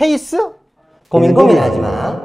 케이스? 고민 고민하지 마.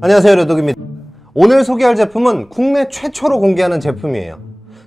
안녕하세요, 료독입니다. 오늘 소개할 제품은 국내 최초로 공개하는 제품이에요.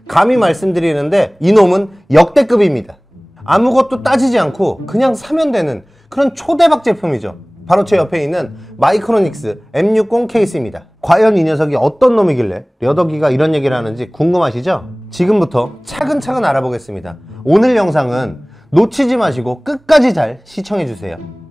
감히 말씀드리는데 이놈은 역대급입니다. 아무것도 따지지 않고 그냥 사면 되는 그런 초대박 제품이죠. 바로 제 옆에 있는 마이크로닉스 M60 케이스입니다. 과연 이 녀석이 어떤 놈이길래 려더기가 이런 얘기를 하는지 궁금하시죠? 지금부터 차근차근 알아보겠습니다. 오늘 영상은 놓치지 마시고 끝까지 잘 시청해주세요.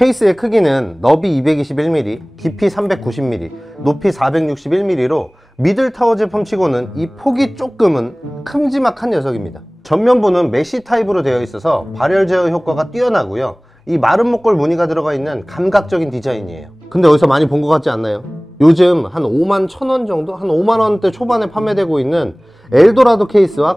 케이스의 크기는 너비 221mm, 깊이 390mm, 높이 461mm로 middle tower 제품 치고는 이 폭이 조금은 큼지막한 녀석입니다. 전면부는 메쉬 타입으로 되어 있어서 발열 제어 효과가 뛰어나고요. 이 마름모꼴 무늬가 들어가 있는 감각적인 디자인이에요. 근데 어디서 많이 본 것 같지 않나요? 요즘 한 5만 1천원 정도? 한 5만 원대 초반에 판매되고 있는 엘도라도 케이스와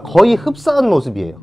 거의 흡사한 모습이에요.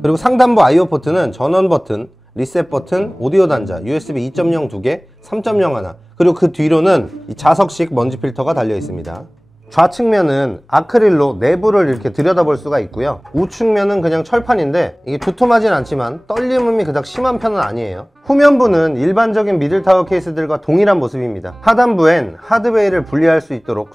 그리고 상단부 I/O 포트는 전원 버튼, 리셋 버튼, 오디오 단자, USB 2.0 2개, 3.0 하나. 그리고 그 뒤로는 이 자석식 먼지 필터가 달려 있습니다. 좌측면은 아크릴로 내부를 이렇게 들여다볼 수가 있고요. 우측면은 그냥 철판인데 이게 두툼하진 않지만 떨림음이 그닥 심한 편은 아니에요. 후면부는 일반적인 middle tower 케이스들과 동일한 모습입니다. 하단부엔 하드웨어를 분리할 수 있도록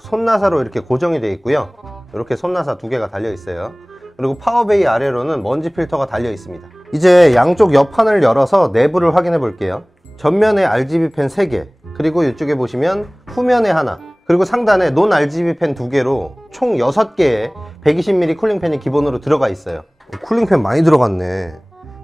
손나사로 이렇게 고정이 되어 있고요. 이렇게 손나사 두 개가 달려 있어요 그리고 파워베이 아래로는 먼지 필터가 달려 있습니다. 이제 양쪽 옆판을 열어서 내부를 확인해 볼게요. 전면에 RGB 팬 3개 그리고 이쪽에 보시면 후면에 하나 그리고 상단에 non RGB 팬 2개로 총 6개의 120mm cooling 팬이 기본으로 들어가 있어요. cooling 팬 많이 들어갔네.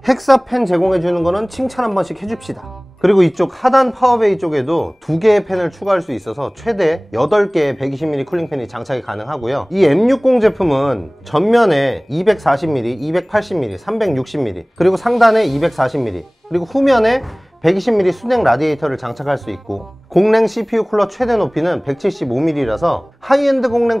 hexa 팬 제공해 주는 거는 칭찬 한 번씩 해줍시다 그리고 이쪽 하단 파워베이 쪽에도 두 개의 팬을 추가할 수 있어서 최대 8개의 120mm cooling 팬이 장착이 가능하고요. 이 M60 제품은 전면에 240mm, 280mm, 360mm 그리고 상단에 240mm 그리고 후면에 120mm 수냉 라디에이터를 장착할 수 있고 공랭 CPU 쿨러 최대 높이는 175mm라서 하이엔드 공랭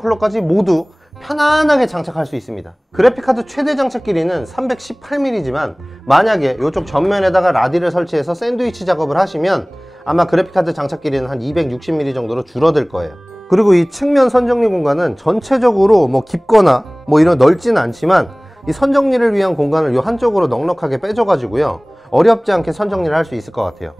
쿨러까지 모두 편안하게 장착할 수 있습니다. 그래픽카드 최대 장착 길이는 318mm지만 만약에 이쪽 전면에다가 라디를 설치해서 샌드위치 작업을 하시면 아마 그래픽카드 장착 길이는 한 260mm 정도로 줄어들 거예요. 그리고 이 측면 선정리 공간은 전체적으로 뭐 깊거나 뭐 이런 넓지는 않지만 이 선정리를 위한 공간을 이 한쪽으로 넉넉하게 빼줘 가지고요. 어렵지 않게 선정리를 할 수 있을 것 같아요.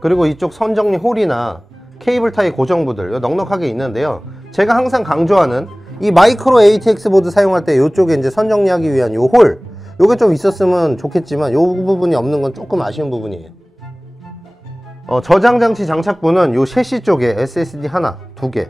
그리고 이쪽 선정리 홀이나 케이블 타이 고정부들 넉넉하게 있는데요. 제가 항상 강조하는 이 마이크로 ATX 보드 사용할 때 이쪽에 이제 선 정리하기 위한 요홀 요게 좀 있었으면 좋겠지만 요 부분이 없는 건 조금 아쉬운 부분이에요. 어, 저장 장치 장착부는 요 섀시 쪽에 SSD 하나 두 개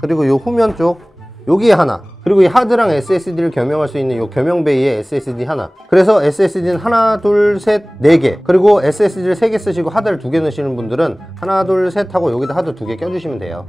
그리고 요 후면 쪽 여기에 하나 그리고 이 하드랑 SSD를 겸용할 수 있는 이 겸용 베이에 SSD 하나. 그래서 SSD는 하나 둘셋네 개 그리고 SSD를 세 개 쓰시고 하드를 두 개 넣으시는 분들은 하나 둘 셋 하고 여기다 하드 두 개 껴주시면 돼요.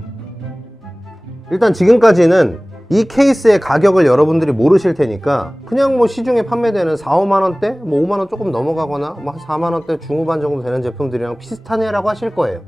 일단 지금까지는 이 케이스의 가격을 여러분들이 모르실 테니까 그냥 뭐 시중에 판매되는 4, 5만원대 뭐 5만원 조금 넘어가거나 뭐 4만원대 중후반 정도 되는 제품들이랑 비슷하네 라고 하실 거예요.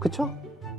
그쵸?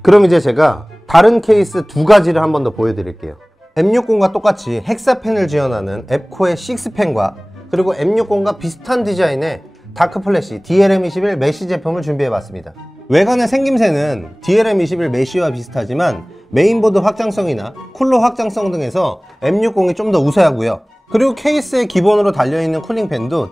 그럼 이제 제가 다른 케이스 두 가지를 한 번 더 보여드릴게요. M60과 똑같이 헥사팬을 지원하는 앱코의 6팬과 그리고 M60과 비슷한 디자인의 다크플래시 DLM21 메쉬 제품을 준비해봤습니다. 외관의 생김새는 DLM21 메쉬와 비슷하지만 메인보드 확장성이나 쿨러 확장성 등에서 M60이 좀 더 우세하고요. 그리고 케이스에 기본으로 달려있는 쿨링팬도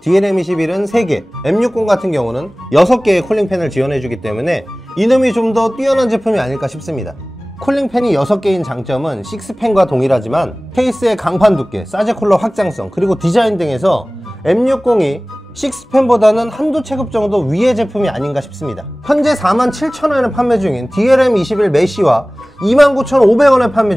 DLM21은 3개, M60 같은 경우는 6개의 쿨링팬을 지원해주기 때문에 이놈이 좀 더 뛰어난 제품이 아닐까 싶습니다. 쿨링팬이 6개인 장점은 6펜과 동일하지만 케이스의 강판 두께, 사제 쿨러 확장성, 그리고 디자인 등에서 M60이 6펜보다는 한두 체급 정도 위의 제품이 아닌가 싶습니다. 현재 47,000원에 판매 중인 DLM21 메쉬와 29,500원에 판매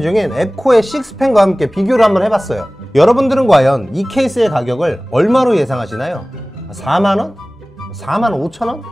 중인 앱코의 6펜과 함께 비교를 한번 해봤어요 여러분들은 과연 이 케이스의 가격을 얼마로 예상하시나요? 4만원? 4만 5천원?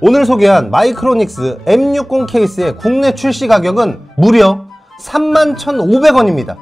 오늘 소개한 마이크로닉스 M60 케이스의 국내 출시 가격은 무려 31,500원입니다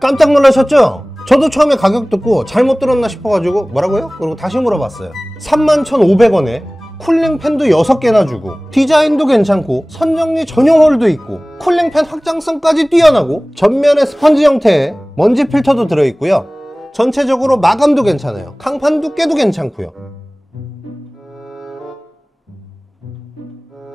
깜짝 놀라셨죠? 저도 처음에 가격 듣고 잘못 들었나 싶어가지고 뭐라고요? 그리고 다시 물어봤어요 31,500원에 쿨링팬도 6개나 주고 디자인도 괜찮고 선정리 전용 홀도 있고 쿨링팬 확장성까지 뛰어나고 전면에 스펀지 형태의 먼지 필터도 들어있고요 전체적으로 마감도 괜찮아요 강판 두께도 괜찮고요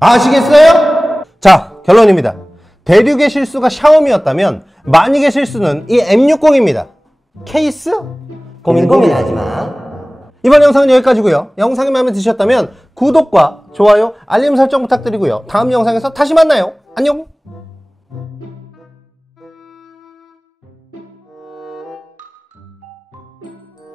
아시겠어요? 자 결론입니다 대륙의 실수가 샤오미였다면 만익의 실수는 이 M60입니다 케이스? 고민 고민하지 마. 이번 영상은 여기까지고요. 영상이 마음에 드셨다면 구독과 좋아요, 알림 설정 부탁드리고요. 다음 영상에서 다시 만나요. 안녕!